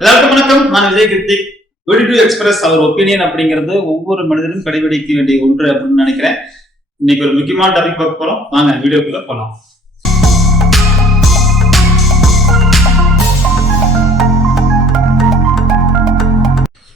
எல்லாருக்கும் வணக்கம். நான் விஜய் கிருத்திக். வெடி டு எக்ஸ்பிரஸ் அவர் ஒப்பீனியன் அப்படிங்கிறது ஒவ்வொரு மனிதரும் கடைபிடிக்க வேண்டிய ஒன்று அப்படின்னு நினைக்கிறேன். இன்னைக்கு ஒரு முக்கியமான டாபிக் பார்க்க போறோம். வாங்க வீடியோக்குள்ள போலாம்.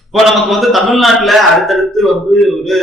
இப்போ நமக்கு வந்து தமிழ்நாட்டுல அடுத்தடுத்து வந்து ஒரு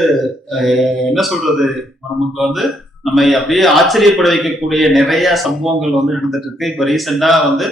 என்ன சொல்றது? நமக்கு வந்து நம்ம அப்படியே ஆச்சரியப்பட வைக்கக்கூடிய நிறைய சம்பவங்கள் வந்து நடந்துட்டு இருக்கு. இப்ப ரீசெண்டா வந்து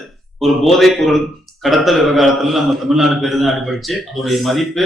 ஒரு போதைப் பொருள் கடத்தல் விவகாரத்துல நம்ம தமிழ்நாடு பெரிதும் அடிபடிச்சு அதோடைய மதிப்பு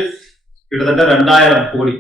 கிட்டத்தட்ட ரெண்டாயிரம் கோடி.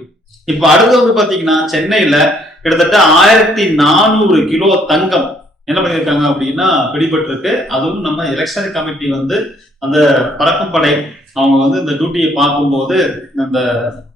இப்ப அடுத்து வந்து பாத்தீங்கன்னா சென்னையில கிட்டத்தட்ட ஆயிரத்தி நானூறு கிலோ தங்கம் என்ன பண்ணியிருக்காங்க அப்படின்னா பிடிபட்டிருக்கு. அதுவும் நம்ம எலெக்ஷன் கமிட்டி வந்து அந்த பறக்கும் படை அவங்க வந்து இந்த டியூட்டியை பார்க்கும்போது அந்த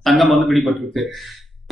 தங்கம் வந்து பிடிபட்டிருக்கு.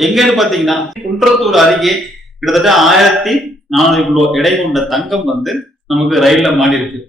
எங்கன்னு பாத்தீங்கன்னா குன்றத்தூர் அருகே கிட்டத்தட்ட ஆயிரத்தி நானூறு கிலோ எடை கொண்ட தங்கம் வந்து நமக்கு ரயில்ல மாடி இருக்கு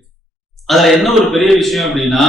அதுல என்ன ஒரு பெரிய விஷயம் அப்படின்னா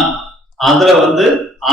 அதுல வந்து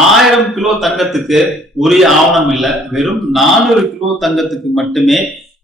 ஆயிரம் கிலோ தங்கத்துக்கு உரிய ஆவணம் இல்லை. வெறும் நானூறு கிலோ தங்கத்துக்கு மட்டுமே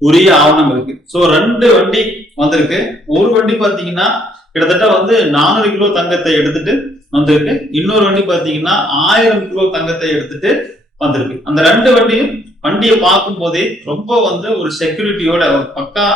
உரிய ஆவணம் இருக்கு. சோ ரெண்டு வண்டி வந்திருக்கு. ஒரு வண்டி பாத்தீங்கன்னா கிட்டத்தட்ட வந்து நானூறு கிலோ தங்கத்தை எடுத்துட்டு வந்திருக்கு. இன்னொரு வண்டி பாத்தீங்கன்னா ஆயிரம் கிலோ தங்கத்தை எடுத்துட்டு வந்திருக்கு. அந்த ரெண்டு வண்டியும் வண்டியை பார்க்கும் போதே ரொம்ப வந்து ஒரு செக்யூரிட்டியோட ஒரு பக்கா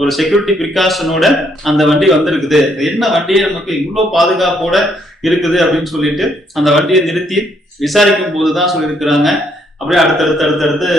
ஒரு செக்யூரிட்டி ப்ரிகாஷனோட அந்த வண்டி வந்திருக்குது. என்ன வண்டியை நமக்கு இவ்வளோ பாதுகாப்போட இருக்குது அப்படின்னு சொல்லிட்டு அந்த வண்டியை நிறுத்தி விசாரிக்கும் போது தான் சொல்லியிருக்கிறாங்க. அப்படியே அடுத்தடுத்து அடுத்தடுத்து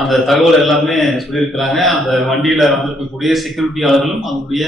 அந்த தகவல் எல்லாமே சொல்லியிருக்கிறாங்க. அந்த வண்டியில வந்திருக்கக்கூடிய செக்யூரிட்டியாளர்களும் அவங்களுடைய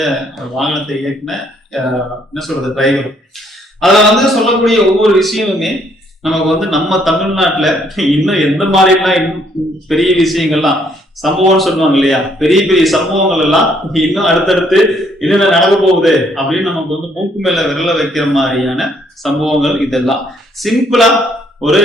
வாகனத்தை இயக்குன என்ன சொல்றது டிரைவரும் அதுல வந்து சொல்லக்கூடிய ஒவ்வொரு விஷயமுமே நமக்கு வந்து நம்ம தமிழ்நாட்டுல இன்னும் எந்த மாதிரிலாம் இன்னும் பெரிய விஷயங்கள்லாம் சம்பவம்னு சொல்லுவாங்க இல்லையா? பெரிய பெரிய சம்பவங்கள் எல்லாம் இன்னும் அடுத்தடுத்து என்னென்ன நடக்க போகுது அப்படின்னு நமக்கு வந்து மூக்கு மேல விரல வைக்கிற மாதிரியான சம்பவங்கள் இதெல்லாம். சிம்பிளா ஒரு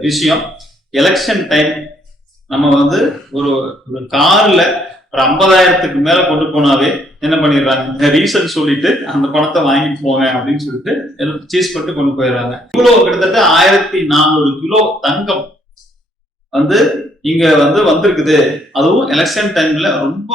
விஷயம். எலெக்ஷன் டைம் நம்ம வந்து ஒரு ஒரு கார்ல ஒரு ஐம்பதாயிரத்துக்கு மேல கொண்டு போனாவே என்ன பண்ணிடுறாங்க? ரீசன் சொல்லிட்டு அந்த பணத்தை வாங்கிட்டு போங்க அப்படின்னு சொல்லிட்டு சீஸ் பண்ணிட்டு கொண்டு போயிடுறாங்க. கிலோ கிட்டத்தட்ட ஆயிரத்தி நானூறு கிலோ தங்கம் வந்து இங்க வந்து வந்திருக்குது. அதுவும் எலெக்ஷன் டைம்ல ரொம்ப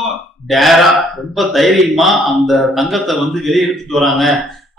டேரா ரொம்ப தைரியமா அந்த தங்கத்தை வந்து வெளியே எடுத்துட்டு வராங்க.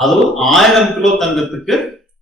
அதுவும் ஆயிரம் கிலோ தங்கத்துக்கு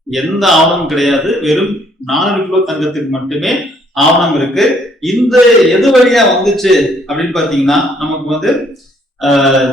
எந்த ஆவணமும் கிடையாது. வெறும் நானூறு கிலோ தங்கத்துக்கு மட்டுமே ஆவணம் இருக்கு. இந்த எது வழியா வந்துச்சு அப்படின்னு பாத்தீங்கன்னா நமக்கு வந்து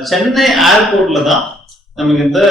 சென்னை ஏர்போர்ட்ல தான் நமக்கு இந்த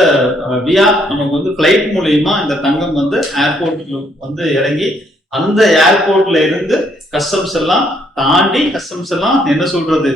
வியா நமக்கு வந்து பிளைட் மூலியமா இந்த தங்கம் வந்து ஏர்போர்ட்ல வந்து இறங்கி அந்த ஏர்போர்ட்ல இருந்து கஸ்டம்ஸ் எல்லாம் தாண்டி கஸ்டம்ஸ் எல்லாம் என்ன சொல்றது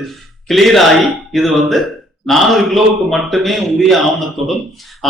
கிளியர் ஆகி இது வந்து நானூறு கிலோவுக்கு மட்டுமே உரிய ஆவணத்தோடும்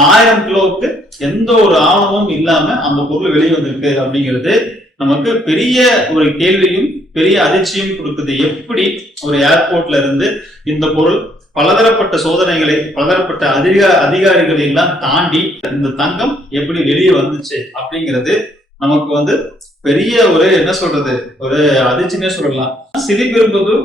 ஆயிரம் கிலோவுக்கு எந்த ஒரு ஆவணமும் இல்லாம அந்த பொருள் வெளியே வந்திருக்கு அப்படிங்கிறது நமக்கு பெரிய ஒரு கேள்வியும் பெரிய அதிர்ச்சியும் கொடுக்குது. எப்படி ஒரு ஏர்போர்ட்ல இருந்து இந்த பொருள் பலதரப்பட்ட சோதனைகளை பலதரப்பட்ட அதிக அதிகாரிகளை எல்லாம் தாண்டி இந்த தங்கம் எப்படி வெளியே வந்துச்சு அப்படிங்கிறது நமக்கு வந்து பெரிய ஒரு என்ன சொல்றது ஒரு அதிர்ச்சினே சொல்லலாம். சிலிபெரும்புதூர்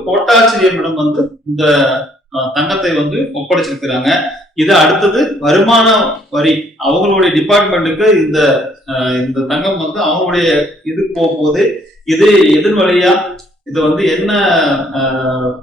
கோட்டாட்சியரிடம் வந்து இந்த தங்கத்தை வந்து ஒப்படைச்சிருக்கிறாங்க. இது அடுத்தது வருமான வரி. அவங்களுடைய டிபார்ட்மெண்ட்டுக்கு இந்த இந்த தங்கம் வந்து அவங்களுடைய இது போக போகுது இது எதிர் வழியா இது வந்து என்ன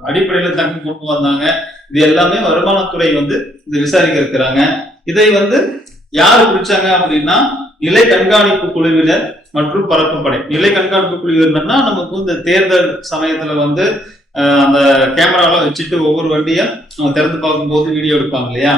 அடிப்படையில தங்கம் கொண்டு வந்தாங்க. இது எல்லாமே வருமானத்துறை வந்து இது விசாரிக்க இருக்கிறாங்க. இதை வந்து யார் பிடிச்சாங்க அப்படின்னா நிலை கண்காணிப்பு குழுவினர் மற்றும் பறக்கும் படை. நிலை கண்காணிப்பு குழுவினர்னா நமக்கு இந்த தேர்தல் சமயத்துல வந்து அந்த கேமராலாம் வச்சுட்டு ஒவ்வொரு வண்டியா அவங்க திறந்து பார்க்கும்போது வீடியோ எடுப்பாங்க இல்லையா?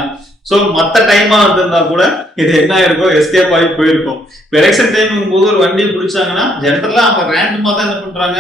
ஸோ மற்ற டைமா இருந்திருந்தா கூட இது என்ன இருக்கும் எஸ்கேப் ஆகி போயிருக்கும். இப்போ எலெக்ஷன் டைமுங்கும் போது ஒரு வண்டியை பிடிச்சாங்கன்னா ஜென்ரலா அவங்க ரேண்டமா தான் என்ன பண்றாங்க?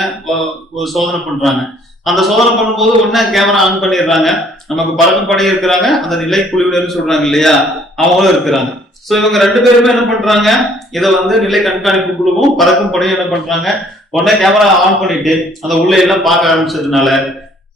ஒரு சோதனை பண்றாங்க. அந்த சோதனை பண்ணும்போது உடனே கேமரா ஆன் பண்ணிடுறாங்க. நமக்கு பறக்கும் படை இருக்கிறாங்க. அந்த நிலை குழுவினர் சொல்றாங்க இல்லையா? அவங்களும் இருக்கிறாங்க. ஸோ இவங்க ரெண்டு பேருமே என்ன பண்றாங்க? இதை வந்து நிலை கண்காணிப்பு குழுவும் பறக்கும் படையும் என்ன பண்றாங்க? உடனே கேமரா ஆன் பண்ணிட்டு அந்த உள்ள எல்லாம் பார்க்க ஆரம்பிச்சதுனால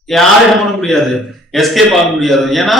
யாரும் என்ன பண்ண முடியாது. எஸ்கேப் ஆக முடியாது. ஏன்னா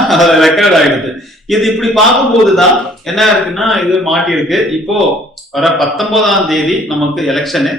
ரெக்கார்ட் ஆயிடுது. இது இப்படி பார்க்கும்போது தான் என்ன இருக்குன்னா இது மாட்டியிருக்கு. இப்போ வர பத்தொன்பதாம் தேதி நமக்கு எலெக்ஷனு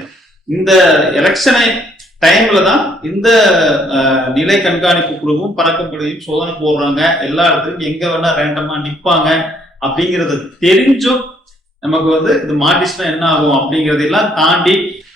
இந்த எலெக்ஷனை டைம்ல தான் இந்த நிலை கண்காணிப்பு குழுவும் பறக்கும் படையும் சோதனை போடுறாங்க. எல்லா இடத்துலையும் எங்க வேணா ரேண்டமா நிற்பாங்க அப்படிங்கறது தெரிஞ்சும் நமக்கு வந்து இது மாட்டிச்சுன்னா என்ன ஆகும் அப்படிங்கறதெல்லாம் தாண்டி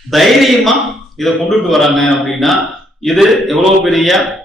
தைரியமா இதை கொண்டுட்டு வராங்க அப்படின்னா இது எவ்வளவு பெரிய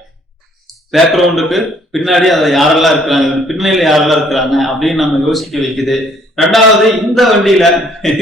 பேக்ரவுண்டுக்கு பின்னாடி அதை யாரெல்லாம் இருக்கிறாங்க? பின்னணியில யாரெல்லாம் இருக்கிறாங்க? அப்படின்னு நம்ம யோசிக்க வைக்குது. ரெண்டாவது இந்த வண்டியில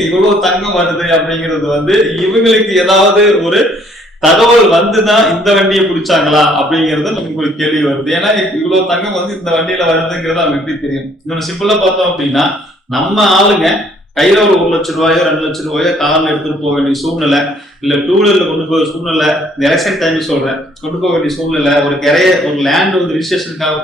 இவ்வளவு தங்கம் வருது அப்படிங்கிறது வந்து இவங்களுக்கு ஏதாவது ஒரு தகவல் வந்துதான் இந்த வண்டியை பிடிச்சாங்களா அப்படிங்கறது நமக்கு ஒரு கேள்வி வருது. ஏன்னா இவ்வளவு தங்கம் வந்து இந்த வண்டியில வருதுங்கிறது அவங்க எப்படி தெரியும்? இன்னொன்னு சிம்பிளா பார்த்தோம் அப்படின்னா நம்ம ஆளுங்க கையில ஒரு ஒரு லட்சம் ரூபாயோ ரெண்டு லட்சம் ரூபாயோ கார்ல எடுத்துட்டு போக வேண்டிய சூழ்நிலை இல்ல டூ வீலர்ல கொண்டு போக சூழ்நிலை இந்த எலெக்ஷன் டைம் சொல்றேன். கொண்டு போக வேண்டிய சூழ்நிலை ஒரு கிரைய ஒரு லேண்ட் வந்து ரிஜிஸ்ட்ரேஷனுக்காக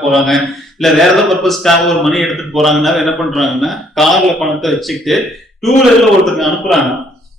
போறாங்க இல்ல வேற ஏதோ பர்பஸ்க்காக ஒரு மணி எடுத்துட்டு போறாங்கன்னா என்ன பண்றாங்கன்னா கார்ல பணத்தை வச்சுக்கிட்டு டூ வீலர்ல ஒருத்தருக்கு அனுப்புறாங்க.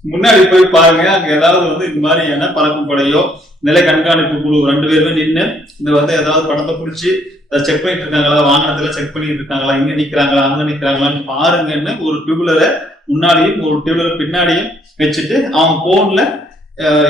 முன்னாடி போய் பாருங்க அங்க ஏதாவது வந்து இந்த மாதிரியான பறக்கும் படையோ நிலை கண்காணிப்பு குழு ரெண்டு பேருமே நின்று இந்த வந்து ஏதாவது பணத்தை பிடிச்சி அதை செக் பண்ணிட்டு இருக்காங்களா? வாகனத்துல செக் பண்ணிட்டு இருக்காங்களா? இங்க நிக்கிறாங்களா? அங்க நிக்கிறாங்களான்னு பாருங்கன்னு ஒரு டியூபுலரை முன்னாடியும் ஒரு டியூபுலர் பின்னாடியும் வச்சுட்டு அவங்க போன்ல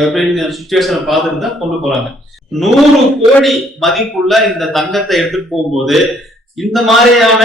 எப்படின்னு சுச்சுவேஷனை பார்த்துட்டு தான் கொண்டு போறாங்க. நூறு கோடி மதிப்புள்ள இந்த தங்கத்தை எடுத்துட்டு போகும்போது இந்த மாதிரியான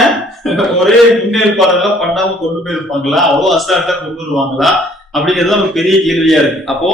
ஒரே முன்னேற்பாடுகள் பண்ணாம கொண்டு போயிருப்பாங்களா? அவ்வளவு அசால்ட்டா கொண்டு வருவாங்களா? அப்படிங்கிறது நமக்கு பெரிய கேள்வியா இருக்கு. அப்போ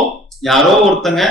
யாரோ ஒருத்தங்க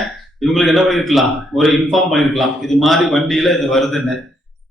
இவங்களுக்கு என்ன பண்ணிருக்கலாம்? ஒரு இன்ஃபார்ம் பண்ணிருக்கலாம். இது மாதிரி வண்டியில இது வருதுன்னு.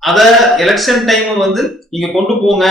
அத எலெக்ஷன் டைம் வந்து நீங்க கொண்டு போங்க.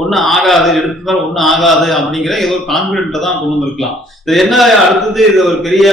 ஒன்றும் ஆகாது எடுத்துதான் ஒன்றும் ஆகாது அப்படிங்கிற ஏதோ ஒரு கான்பிடென்ட்ல தான் கொண்டு வந்திருக்கலாம். இது என்ன அடுத்தது? இது ஒரு பெரிய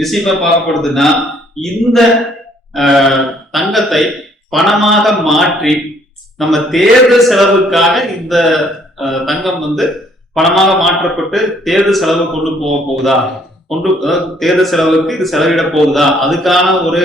விஷயமா பார்க்கப்படுதுன்னா இந்த தங்கத்தை பணமாக மாற்றி நம்ம தேர்தல் செலவுக்காக இந்த தங்கம் வந்து பணமாக மாற்றப்பட்டு தேர்தல் செலவு கொண்டு போக போகுதா? கொண்டு தேர்தல் செலவுக்கு இது செலவிட போகுதா? அதுக்கான ஒரு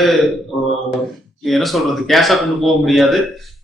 என்ன சொல்றது கேஷா கொண்டு போக முடியாது.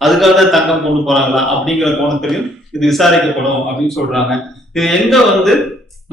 அதுக்காக தான் தங்கம் கொண்டு போறாங்களா? அப்படிங்கிற கோணத்திலையும் இது விசாரிக்கப்படும் அப்படின்னு சொல்றாங்க. இது எங்க வந்து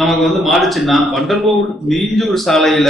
நமக்கு வந்து மாடுச்சுன்னா வண்டலூர் மீஞ்சூர் சாலையில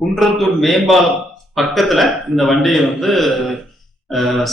குன்றத்தூர் மேம்பாலம் பக்கத்துல இந்த வண்டியை வந்து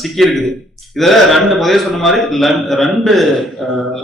சிக்கி இருக்குது இதுல ரெண்டு முதல்ல சொன்ன மாதிரி ரெண்டு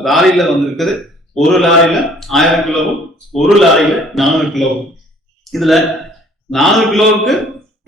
லாரியில வந்து இருக்குது ஒரு லாரியில ஆயிரம் கிலோவும் ஒரு லாரியில நானூறு கிலோவும் இதுல நானூறு கிலோவுக்கு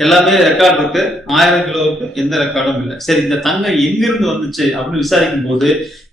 எல்லாமே ரெக்கார்ட் இருக்கு. ஆயிரம் கிலோவுக்கு எந்த ரெக்கார்டும் இல்லை. சரி இந்த தங்கம் எங்கிருந்து வந்துச்சு அப்படின்னு விசாரிக்கும் போது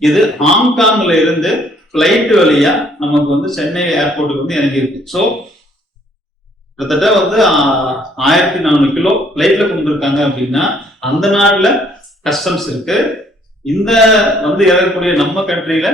இது ஹாங்காங்ல இருந்து பிளைட் வழியா நமக்கு வந்து சென்னை ஏர்போர்ட்டுக்கு வந்து இறங்கி இருக்கு. ஸோ கிட்டத்தட்ட வந்து ஆயிரத்தி நானூறு கிலோ பிளைட்ல கொண்டு இருக்காங்க அப்படின்னா அந்த நாட்டுல கஸ்டம்ஸ் இருக்கு. இந்த வந்து இறங்கக்கூடிய நம்ம கண்ட்ரியில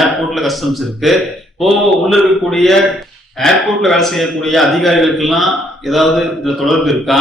ஏர்போர்ட்ல கஸ்டம்ஸ் இருக்கு. இப்போ உள்ள இருக்கக்கூடிய ஏர்போர்ட்ல வேலை செய்யக்கூடிய அதிகாரிகளுக்கெல்லாம் ஏதாவது இதுல தொடர்பு இருக்கா?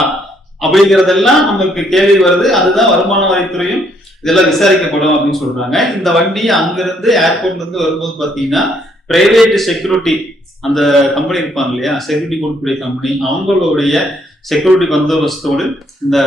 அப்படிங்கறதெல்லாம் நமக்கு கேள்வி வருது. அதுதான் வருமான வரித்துறையும் இதெல்லாம் விசாரிக்கப்படும் அப்படின்னு சொல்றாங்க. இந்த வண்டி அங்கிருந்து ஏர்போர்ட்ல இருந்து வரும்போது பாத்தீங்கன்னா பிரைவேட் செக்யூரிட்டி அந்த கம்பெனி இருப்பாங்க இல்லையா? செக்யூரிட்டி கொடுக்கக்கூடிய கம்பெனி அவங்களுடைய செக்யூரிட்டி பந்தோபஸ்தோடு இந்த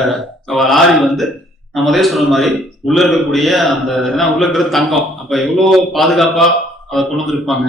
லாரி வந்து நான் முதல்ல சொன்ன மாதிரி உள்ள இருக்கக்கூடிய அந்த ஏன்னா உள்ள இருக்கிற தங்கம். அப்ப எவ்வளவு பாதுகாப்பா அதை கொண்டு வந்திருப்பாங்க?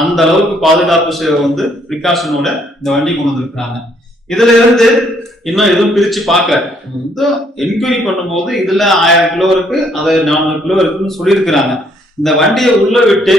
அந்த அளவுக்கு பாதுகாப்பு சேவை வந்து பிரிகாஷனோட இந்த வண்டி கொண்டு வந்திருக்கிறாங்க. இதுல இருந்து இன்னும் எதுவும் பிரிச்சு பார்க்கல. வந்து என்கொயரி பண்ணும்போது இதுல ஆயிரம் கிலோ இருக்கு அது நானூறு கிலோ இருக்குன்னு சொல்லியிருக்கிறாங்க. இந்த வண்டியை உள்ள விட்டு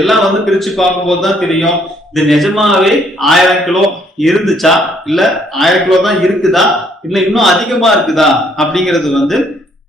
எல்லாம் வந்து பிரிச்சு பார்க்கும்போது தான் தெரியும் இது நிஜமாவே ஆயிரம் கிலோ இருந்துச்சா? இல்ல ஆயிரம் கிலோ தான் இருக்குதா? இல்ல இன்னும் அதிகமா இருக்குதா? அப்படிங்கிறது வந்து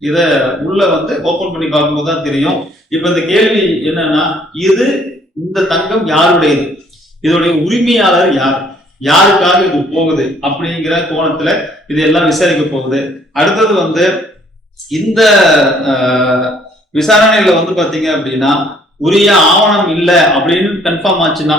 இத உள்ள வந்து ஓபன் பண்ணி பார்க்கும்போது தான் தெரியும். இப்ப இந்த கேள்வி என்னன்னா இது இந்த தங்கம் யாருடையது? இதோடைய உரிமையாளர் யார்? யாருக்காக இது போகுது? அப்படிங்கிற கோணத்துல இது எல்லாம் விசாரிக்க போகுது. அடுத்தது வந்து இந்த விசாரணையில வந்து பாத்தீங்க அப்படின்னா உரிய ஆவணம் இல்லை அப்படின்னு கன்ஃபார்ம் ஆச்சுன்னா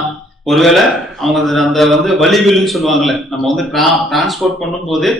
ஒருவேளை அவங்க அந்த வந்து வழி பில்லுன்னு சொல்லுவாங்கல்ல நம்ம வந்து டிரான்ஸ்போர்ட் பண்ணும்போது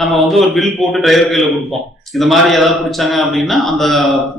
நம்ம வந்து ஒரு பில் போட்டு டிரைவர் கையில கொடுப்போம். இந்த மாதிரி ஏதாவது பிடிச்சாங்க அப்படின்னா அந்த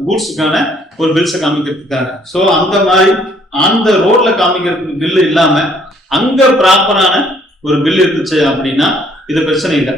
கூட்ஸுக்கான ஒரு பில்ஸை காமிக்கிறதுக்காக. ஸோ அந்த மாதிரி அந்த ரோட்ல காமிக்கிறதுக்கு பில்லு இல்லாம அங்க ப்ராப்பரான ஒரு பில் இருந்துச்சு அப்படின்னா இது பிரச்சனை இல்லை.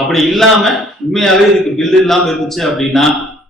அப்படி இல்லாம உண்மையாவே இதுக்கு பில் இல்லாம இருந்துச்சு அப்படின்னா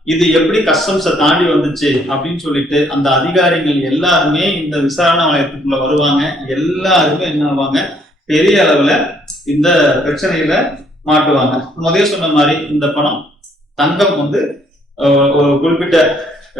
இது எப்படி கஸ்டம்ஸை தாண்டி வந்துச்சு அப்படின்னு சொல்லிட்டு அந்த அதிகாரிகள் எல்லாருமே இந்த விசாரணை வளையத்துக்குள்ள வருவாங்க. எல்லாருமே என்ன ஆவாங்க? பெரிய அளவுல இந்த பிரச்சனையில மாட்டுவாங்க. முதல்ல சொன்ன மாதிரி இந்த பணம் தங்கம் வந்து ஒரு குறிப்பிட்ட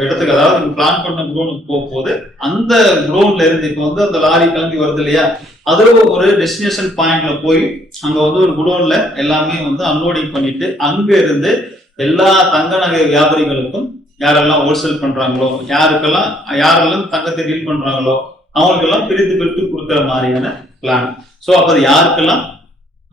இடத்துக்கு அதாவது பிளான் பண்ண குரோனுக்கு போகும்போது அந்த குரோன்ல இருந்து இப்ப வந்து அந்த லாரி கிளம்பி வருது இல்லையா? அதுல ஒரு டெஸ்டினேஷன் பாயிண்ட்ல போய் அங்க வந்து ஒரு குடோன்ல எல்லாமே வந்து அன்லோடிங் பண்ணிட்டு அங்க இருந்து எல்லா தங்க நகை வியாபாரிகளுக்கும் யாரெல்லாம் ஹோல்சேல் பண்றாங்களோ யாருக்கெல்லாம் யாரெல்லாம் தங்கத்தை டீல் பண்றாங்களோ அவங்களுக்கெல்லாம் பிரித்து பிரித்து கொடுக்குற மாதிரியான பிளான் ஸோ அப்போ அது யாருக்கெல்லாம்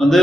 வந்து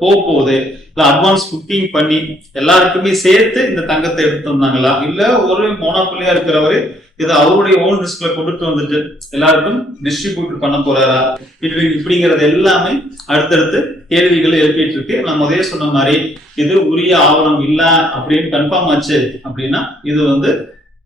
போக போகுது. இல்ல அட்வான்ஸ் புக்கிங் பண்ணி எல்லாருக்குமே சேர்த்து இந்த தங்கத்தை எடுத்து வந்தாங்களா? இல்ல ஒரு மோனோபலியா இருக்கிறவரு இதை அவருடைய ஓன் ரிஸ்க்ல கொண்டுட்டு வந்துட்டு எல்லாருக்கும் டிஸ்ட்ரிபியூட் பண்ண போறாரா? இப்படி இப்படிங்கிறது எல்லாமே அடுத்தடுத்து கேள்விகள் எழுப்பிட்டு இருக்கு. நான் முதலே சொன்ன மாதிரி இது உரிய ஆவணம் இல்ல அப்படின்னு கன்ஃபார்ம் ஆச்சு அப்படின்னா இது வந்து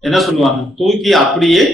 என்ன சொல்லுவாங்க? தூக்கி அப்படியே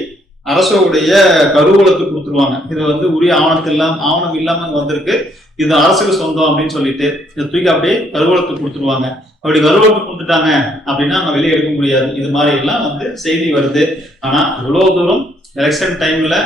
அரசுடைய கருவூலத்துக்கு கொடுத்துருவாங்க. இது வந்து உரிய ஆவணத்தில் இல்லாம ஆவணம் இல்லாம வந்திருக்கு. இது அரசுக்கு சொந்தம் அப்படின்னு சொல்லிட்டு இதை தூக்கி அப்படியே கருவூலத்துக்கு கொடுத்துருவாங்க. அப்படி கருவூலத்துக்கு கொடுத்துட்டாங்க அப்படின்னா நம்ம வெளியே எடுக்க முடியாது. இது மாதிரி எல்லாம் வந்து செய்தி வருது. ஆனா இவ்வளவு தூரம் எலெக்ஷன் டைம்ல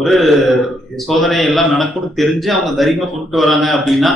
ஒரு சோதனை எல்லாம் நடக்கும் தெரிஞ்சு அவங்க தைரியமா கொண்டு வராங்க அப்படின்னா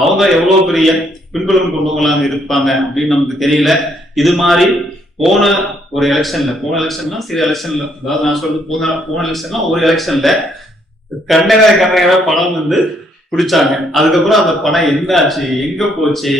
அவங்க எவ்வளவு பெரிய பின்புலம் கொண்டவங்களாக இருப்பாங்க அப்படின்னு நமக்கு தெரியல. இது மாதிரி போன ஒரு எலெக்ஷன்ல போன எலெக்ஷன்ல சில எலெக்ஷன்ல அதாவது நான் சொல்றது போன போன எலெக்ஷன்ல ஒரு எலெக்ஷன்ல கண்டகர கண்டகர பணம் வந்து பிடிச்சாங்க அதுக்கப்புறம் அந்த பணம் என்ன ஆச்சு எங்க போச்சு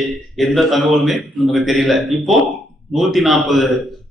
எந்த தகவலுமே நமக்கு தெரியல. இப்போ நூத்தி நாற்பது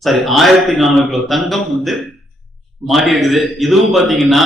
சாரி ஆயிரத்தி நானூறு கிலோ தங்கம் வந்து மாட்டியிருக்குது. இதுவும் பாத்தீங்கன்னா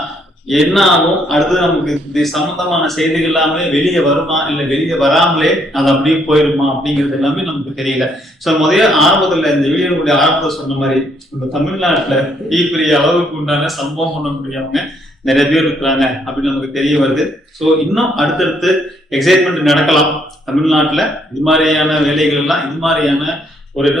என்ன ஆகும் அடுத்து நமக்கு இது சம்பந்தமான செய்திகள் இல்லாமலே வெளியே வருமா? இல்ல வெளியே வராமலே அது அப்படியே போயிருமா? அப்படிங்கிறது எல்லாமே நமக்கு தெரியல. சோ முதல்ல ஆரம்பத்துல இந்த வீடியோனுடைய ஆரம்பத்தை சொன்ன மாதிரி இந்த தமிழ்நாட்டுல பெரிய பெரிய அளவுக்கு உண்டான சம்பவம் பண்ண முடியாமங்க நிறைய பேர் இருக்கிறாங்க அப்படின்னு நமக்கு தெரிய வருது. சோ இன்னும் அடுத்தடுத்து எக்ஸைட்மெண்ட் நடக்கலாம். தமிழ்நாட்டுல இது மாதிரியான வேலைகள் எல்லாம் இது மாதிரியான ஒரு என்ன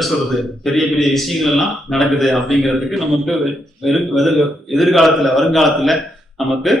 சொல்றது பெரிய பெரிய விஷயங்கள் எல்லாம் நடக்குது அப்படிங்கிறதுக்கு நமக்கு வெறு- எதிர்காலத்துல வருங்காலத்துல நமக்கு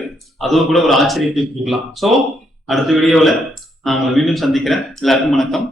அதுவும் கூட ஒரு ஆச்சரியத்தை கொடுக்கலாம். ஸோ அடுத்த வீடியோவில் நான் உங்களை மீண்டும் சந்திக்கிறேன். எல்லாருக்கும் வணக்கம்.